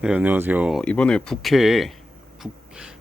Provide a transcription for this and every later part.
네, 안녕하세요. 이번에 부캐, 부,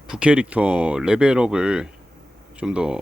부캐릭터 레벨업을 좀 더,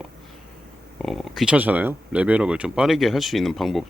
어, 귀찮잖아요? 레벨업을 좀 빠르게 할 수 있는 방법,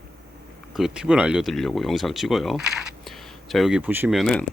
그 팁을 알려드리려고 영상 찍어요. 자, 여기 보시면은,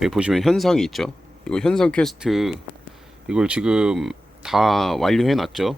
여기 보시면 현상이 있죠? 이거 현상 퀘스트, 이걸 지금 다 완료해 놨죠?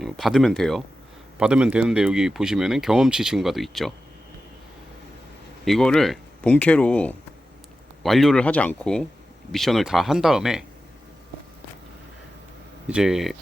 어, 받으면 돼요. 받으면 되는데 여기 보시면은 경험치 증가도 있죠? 이거를 본캐로 완료를 하지 않고 미션을 다 한 다음에 이제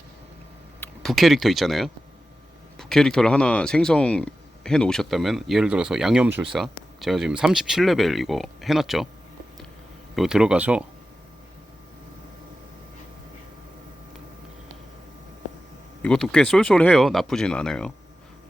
부캐릭터 있잖아요. 부캐릭터를 하나 생성해 놓으셨다면 예를 들어서 양념술사 제가 지금 37레벨 이거 해놨죠. 이거 들어가서 이것도 꽤 쏠쏠해요. 나쁘진 않아요.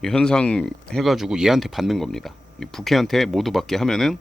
이 현상 해가지고 얘한테 받는 겁니다. 이 부캐한테 모두 받게 하면은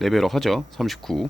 레벨업 하죠. 39.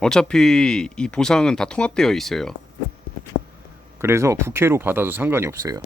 어차피 이 보상은 다 통합되어 있어요. 그래서 부캐로 받아도 상관이 없어요.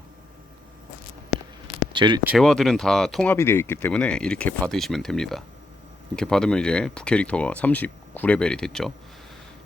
제, 재화들은 다 통합이 되어 있기 때문에 이렇게 받으시면 됩니다. 이렇게 받으면 이제 부캐릭터가 39레벨이 됐죠.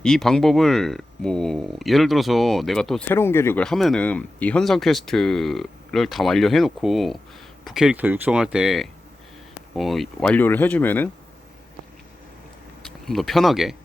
이 방법을 뭐 예를 들어서 내가 또 새로운 계획을 하면은 이 현상 퀘스트를 다 완료해 놓고 부캐릭터 육성할 때 어, 완료를 해주면은 좀 더 편하게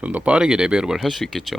좀 더 빠르게 레벨업을 할 수 있겠죠.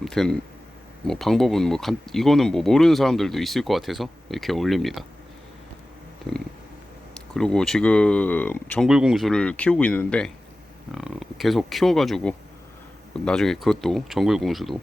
아무튼 뭐 방법은 뭐 간, 이거는 뭐 모르는 사람들도 있을 것 같아서 이렇게 올립니다. 그리고 지금 정글 공수를 키우고 있는데 어, 계속 키워가지고 나중에 그것도 정글 공수도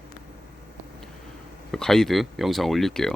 가이드 영상 올릴게요.